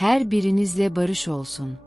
her birinizle barış olsun.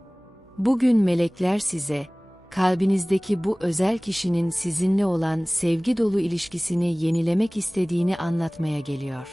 Bugün melekler size, kalbinizdeki bu özel kişinin sizinle olan sevgi dolu ilişkisini yenilemek istediğini anlatmaya geliyor.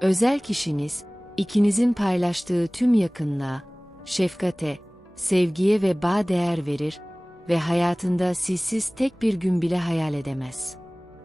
Özel kişiniz, ikinizin paylaştığı tüm yakınlığa, şefkate, sevgiye ve bağ değer verir ve hayatında sizsiz tek bir gün bile hayal edemez.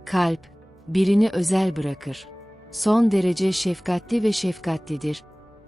Kalp, birini özel bırakır. Son derece şefkatli ve şefkatlidir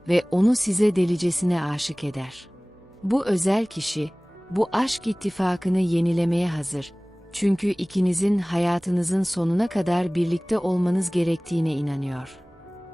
ve onu size delicesine aşık eder. Bu özel kişi, bu aşk ittifakını yenilemeye hazır. Çünkü ikinizin hayatınızın sonuna kadar birlikte olmanız gerektiğine inanıyor.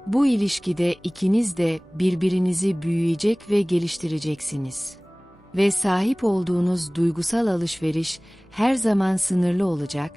Bu ilişkide ikiniz de birbirinizi büyüyecek ve geliştireceksiniz. Ve sahip olduğunuz duygusal alışveriş her zaman sınırlı olacak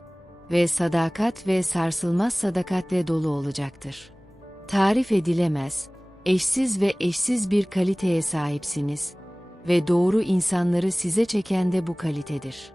ve sadakat ve sarsılmaz sadakatle dolu olacaktır. Tarif edilemez, eşsiz ve eşsiz bir kaliteye sahipsiniz ve doğru insanları size çeken de bu kalitedir.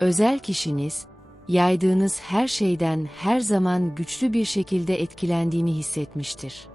Özel kişiniz, yaydığınız her şeyden her zaman güçlü bir şekilde etkilendiğini hissetmiştir.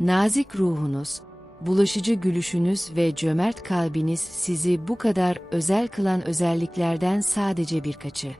Nazik ruhunuz, bulaşıcı gülüşünüz ve cömert kalbiniz sizi bu kadar özel kılan özelliklerden sadece birkaçı.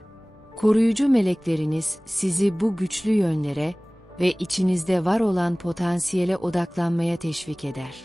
Koruyucu melekleriniz sizi bu güçlü yönlere ve içinizde var olan potansiyele odaklanmaya teşvik eder.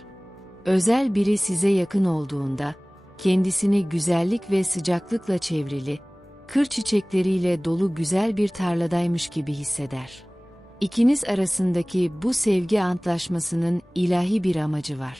Özel biri size yakın olduğunda, kendisini güzellik ve sıcaklıkla çevrili, kır çiçekleriyle dolu güzel bir tarladaymış gibi hisseder. İkiniz arasındaki bu sevgi antlaşmasının ilahi bir amacı var.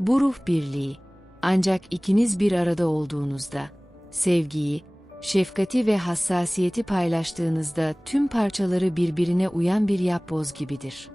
Bu ruh birliği, ancak ikiniz bir arada olduğunuzda, sevgiyi, şefkati ve hassasiyeti paylaştığınızda tüm parçaları birbirine uyan bir yapboz gibidir.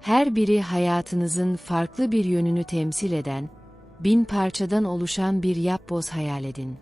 Her biri hayatınızın farklı bir yönünü temsil eden, bin parçadan oluşan bir yapboz hayal edin.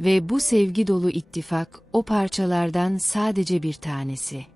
Ve bu sevgi dolu ittifak o parçalardan sadece bir tanesi.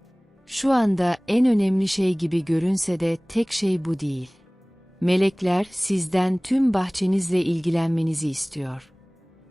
Şu anda en önemli şey gibi görünse de tek şey bu değil. Melekler sizden tüm bahçenizle ilgilenmenizi istiyor.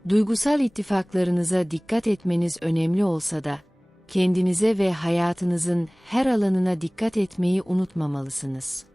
Duygusal ittifaklarınıza dikkat etmeniz önemli olsa da, kendinize ve hayatınızın her alanına dikkat etmeyi unutmamalısınız.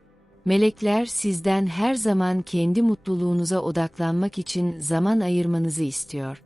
Melekler sizden her zaman kendi mutluluğunuza odaklanmak için zaman ayırmanızı istiyor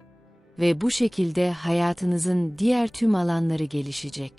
ve bu şekilde hayatınızın diğer tüm alanları gelişecek.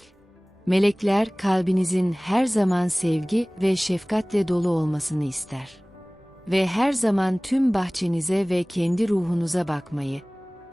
Melekler kalbinizin her zaman sevgi ve şefkatle dolu olmasını ister. Ve her zaman tüm bahçenize ve kendi ruhunuza bakmayı,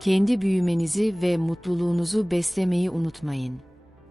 kendi büyümenizi ve mutluluğunuzu beslemeyi unutmayın.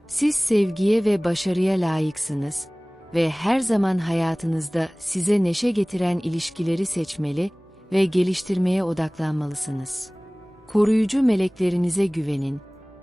Siz sevgiye ve başarıya layıksınız ve her zaman hayatınızda size neşe getiren ilişkileri seçmeli ve geliştirmeye odaklanmalısınız. Koruyucu meleklerinize güvenin.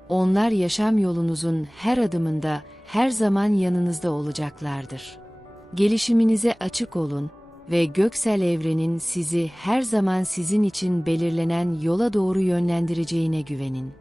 Onlar yaşam yolunuzun her adımında her zaman yanınızda olacaklardır. Gelişiminize açık olun ve göksel evrenin sizi her zaman sizin için belirlenen yola doğru yönlendireceğine güvenin.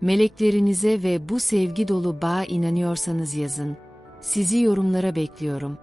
Meleklerinize ve bu sevgi dolu bağa inanıyorsanız yazın. Sizi yorumlara bekliyorum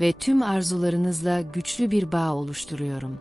ve tüm arzularınızla güçlü bir bağ oluşturuyorum.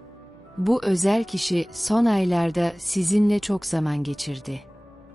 Bu özel kişi son aylarda sizinle çok zaman geçirdi.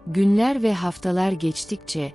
Günler ve haftalar geçtikçe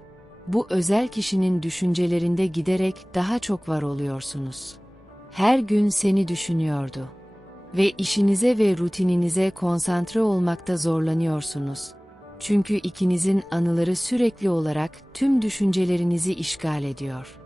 bu özel kişinin düşüncelerinde giderek daha çok var oluyorsunuz her gün seni düşünüyordu. Ve işinize ve rutininize konsantre olmakta zorlanıyorsunuz. Çünkü ikinizin anıları sürekli olarak tüm düşüncelerinizi işgal ediyor.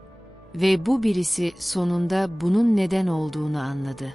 Ve bu birisi sonunda bunun neden olduğunu anladı.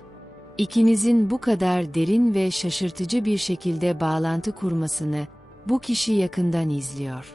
İkinizin bu kadar derin ve şaşırtıcı bir şekilde bağlantı kurmasını bu kişi yakından izliyor.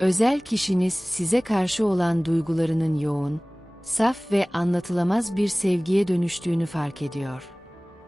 Özel kişiniz size karşı olan duygularının yoğun, saf ve anlatılamaz bir sevgiye dönüştüğünü fark ediyor.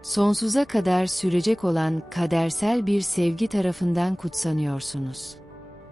Sonsuza kadar sürecek olan kadersel bir sevgi tarafından kutsanıyorsunuz.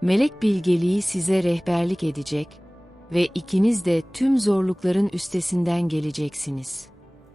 Melek bilgeliği size rehberlik edecek ve ikiniz de tüm zorlukların üstesinden geleceksiniz.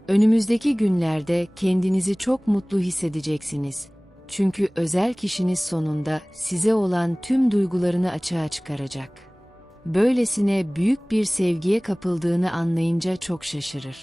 Önümüzdeki günlerde kendinizi çok mutlu hissedeceksiniz. Çünkü özel kişiniz sonunda size olan tüm duygularını açığa çıkaracak böylesine büyük bir sevgiye kapıldığını anlayınca çok şaşırır.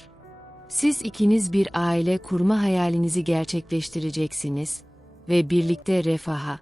Siz ikiniz bir aile kurma hayalinizi gerçekleştireceksiniz ve birlikte refaha,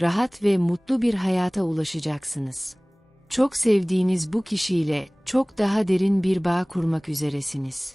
rahat ve mutlu bir hayata ulaşacaksınız. Çok sevdiğiniz bu kişiyle çok daha derin bir bağ kurmak üzeresiniz.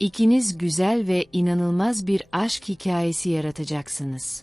İkiniz güzel ve inanılmaz bir aşk hikayesi yaratacaksınız.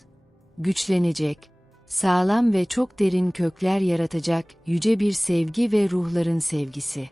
Güçlenecek, sağlam ve çok derin kökler yaratacak yüce bir sevgi ve ruhların sevgisi.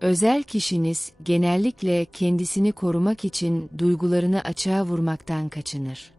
Özel kişiniz genellikle kendisini korumak için duygularını açığa vurmaktan kaçınır.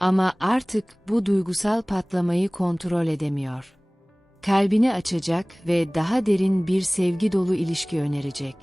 Ama artık bu duygusal patlamayı kontrol edemiyor. Kalbini açacak ve daha derin bir sevgi dolu ilişki önerecek.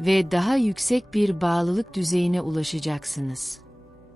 Ve daha yüksek bir bağlılık düzeyine ulaşacaksınız.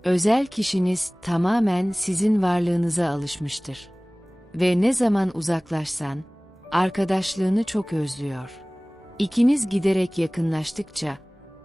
Özel kişiniz tamamen sizin varlığınıza alışmıştır. Ve ne zaman uzaklaşsan, arkadaşlığını çok özlüyor. İkiniz giderek yakınlaştıkça,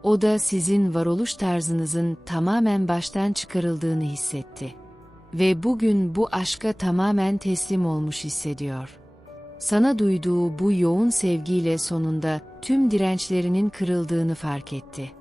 o da sizin varoluş tarzınızın tamamen baştan çıkarıldığını hissetti. Ve bugün bu aşka tamamen teslim olmuş hissediyor. Sana duyduğu bu yoğun sevgiyle sonunda tüm dirençlerinin kırıldığını fark etti.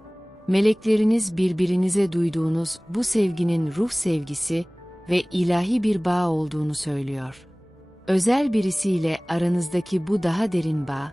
Melekleriniz birbirinize duyduğunuz bu sevginin ruh sevgisi ve ilahi bir bağ olduğunu söylüyor. Özel birisiyle aranızdaki bu daha derin bağ,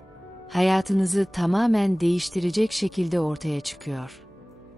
hayatınızı tamamen değiştirecek şekilde ortaya çıkıyor.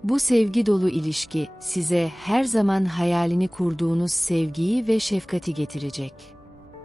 Bu sevgi dolu ilişki size her zaman hayalini kurduğunuz sevgiyi ve şefkati getirecek.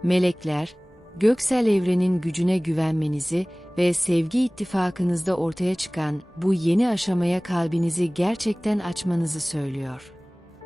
Melekler, göksel evrenin gücüne güvenmenizi ve sevgi ittifakınızda ortaya çıkan bu yeni aşamaya kalbinizi gerçekten açmanızı söylüyor.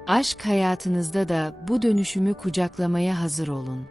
Aşk hayatınızda da bu dönüşümü kucaklamaya hazır olun.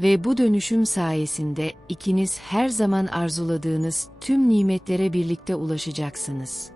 Ve bu dönüşüm sayesinde ikiniz her zaman arzuladığınız tüm nimetlere birlikte ulaşacaksınız.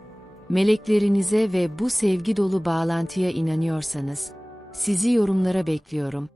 Meleklerinize ve bu sevgi dolu bağlantıya inanıyorsanız, sizi yorumlara bekliyorum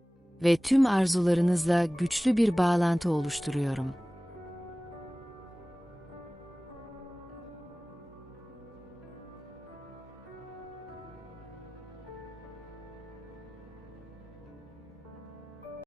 ve tüm arzularınızla güçlü bir bağlantı oluşturuyorum.